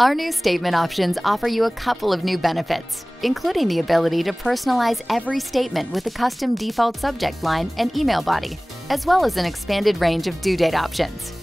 Our new statement options offer you a couple of new benefits, including the ability to personalize every statement with a custom default subject line and email body, as well as an expanded range of due date options.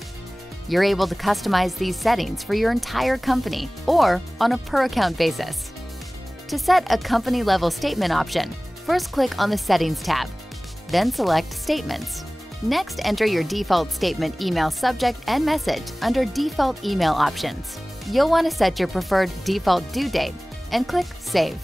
You're able to customize these settings for your entire company or on a per account basis. To set a company level statement option, first click on the Settings tab, then select Statements. Next, enter your default statement email subject and message under Default Email Options you'll want to set your preferred default due date and click Save.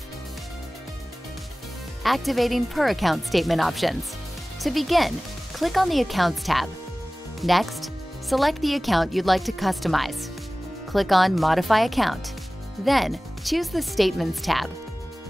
Activating per account statement options. To begin, click on the Accounts tab. Next, select the account you'd like to customize. Click on Modify Account. Then, choose the Statements tab.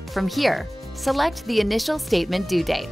From here, select the initial statement due date.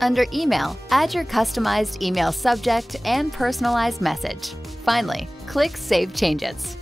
Under Email, add your customized email subject and personalized message. Finally, click Save Changes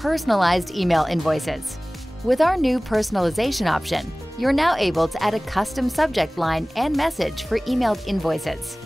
personalized email invoices. With our new personalization option, you're now able to add a custom subject line and message for emailed invoices.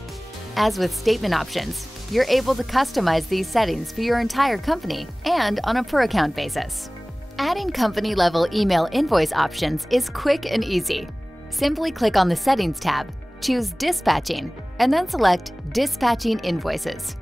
As with statement options, you're able to customize these settings for your entire company and on a per account basis. Adding company level email invoice options is quick and easy. Simply click on the Settings tab, choose Dispatching, and then select Dispatching Invoices.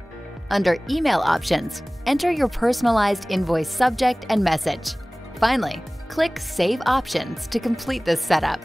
Under Email Options, enter your personalized invoice subject and message. Finally, click Save Options to complete this setup.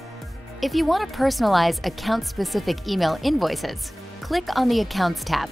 If you want to personalize account-specific email invoices, click on the Accounts tab.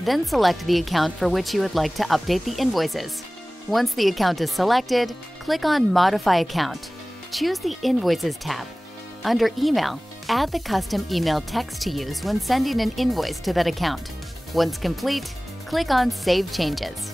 Then select the account for which you would like to update the invoices. Once the account is selected, click on Modify Account. Choose the Invoices tab. Under Email, add the custom email text to use when sending an invoice to that account. Once complete, click on Save Changes.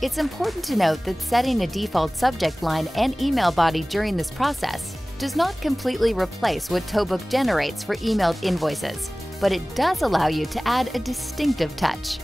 It's important to note that setting a default subject line and email body during this process does not completely replace what Towbook generates for emailed invoices, but it does allow you to add a distinctive touch.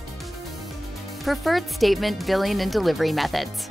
Preferred Statement Billing and Delivery Methods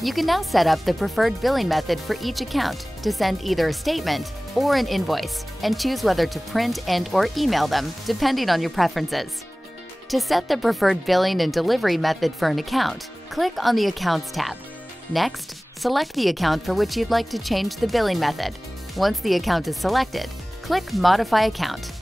You can now set up the preferred billing method for each account to send either a statement or an invoice and choose whether to print and or email them depending on your preferences. To set the preferred billing and delivery method for an account, click on the Accounts tab. Next, select the account for which you'd like to change the billing method. Once the account is selected, click Modify Account.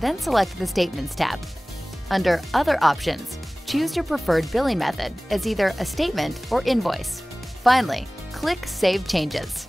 Then select the Statements tab. Under Other Options, choose your preferred billing method as either a statement or invoice. Finally, click Save Changes.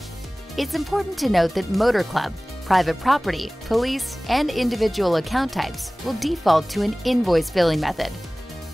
It's important to note that Motor Club Private property, police, and individual account types will default to an invoice billing method.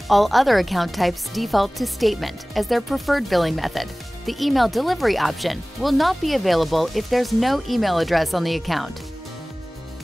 All other account types default to statement as their preferred billing method. The email delivery option will not be available if there's no email address on the account.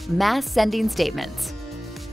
Mass sending statements.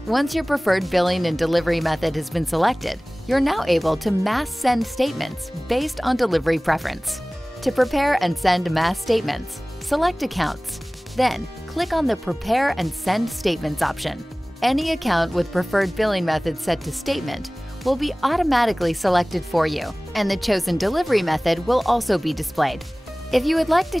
Once your preferred billing and delivery method has been selected, you're now able to mass send statements based on delivery preference. To prepare and send mass statements, select Accounts. Then, click on the Prepare and Send Statements option. Any account with preferred billing method set to statement will be automatically selected for you, and the chosen delivery method will also be displayed. If you would like to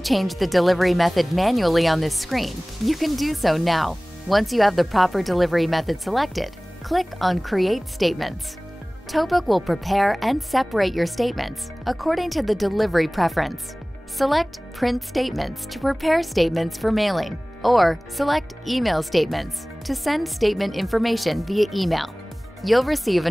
change the delivery method manually on this screen, you can do so now. Once you have the proper delivery method selected, click on Create Statements. Towbook will prepare and separate your statements according to the delivery preference. Select Print Statements to prepare statements for mailing or select Email Statements to send statement information via email. You'll receive a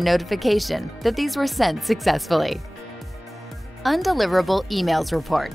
notification that these were sent successfully. Undeliverable Emails Report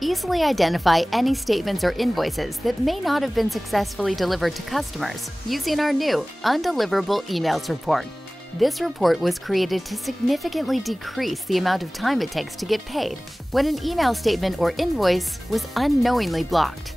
Easily identify any statements or invoices that may not have been successfully delivered to customers using our new Undeliverable Emails Report. This report was created to significantly decrease the amount of time it takes to get paid when an email statement or invoice was unknowingly blocked.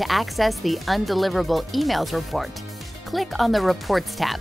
To access the Undeliverable Emails report, click on the Reports tab,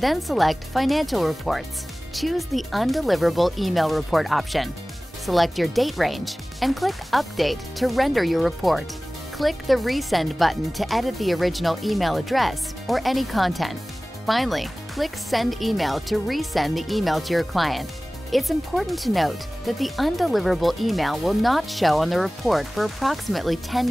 then select Financial Reports. Choose the Undeliverable Email Report option. Select your date range and click Update to render your report. Click the Resend button to edit the original email address or any content. Finally, click Send Email to resend the email to your client. It's important to note that the undeliverable email will not show on the report for approximately 10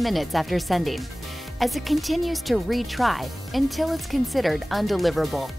minutes after sending, as it continues to retry until it's considered undeliverable.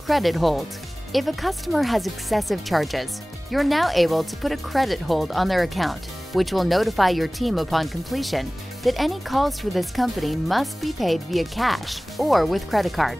Credit hold. If a customer has excessive charges, You're now able to put a credit hold on their account, which will notify your team upon completion that any calls for this company must be paid via cash or with credit card.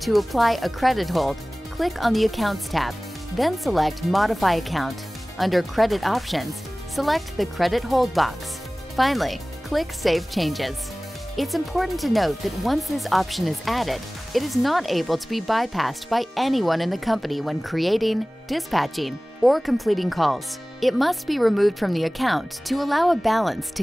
To apply a credit hold, click on the Accounts tab, then select Modify Account. Under Credit Options, select the Credit Hold box. Finally, click Save Changes. It's important to note that once this option is added, it is not able to be bypassed by anyone in the company when creating, dispatching, or completing calls. It must be removed from the account to allow a balance to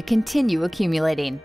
continue accumulating.